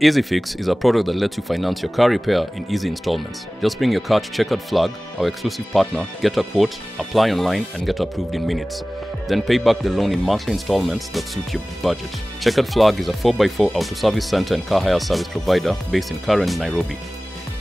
EasyFix is a product that lets you finance your car repair in easy installments. Just bring your car to Chequered Flag, our exclusive partner, get a quote, apply online, and get approved in minutes. Then pay back the loan in monthly installments that suit your budget. Chequered Flag is a 4x4 auto service center and car hire service provider based in Karen, Nairobi.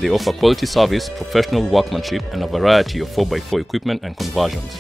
They offer quality service, professional workmanship, and a variety of 4x4 equipment and conversions.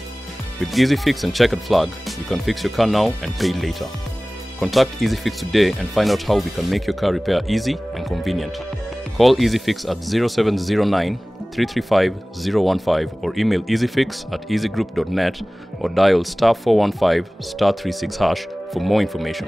With EasyFix and Chequered Flag, you can fix your car now and pay later. Contact EasyFix today and find out how we can make your car repair easy and convenient. Call EasyFix at 0709 335 015 or email easyfix at easygroup.net or dial star 415 star 36 hash for more information.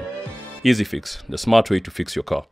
EasyFix, the smart way to fix your car.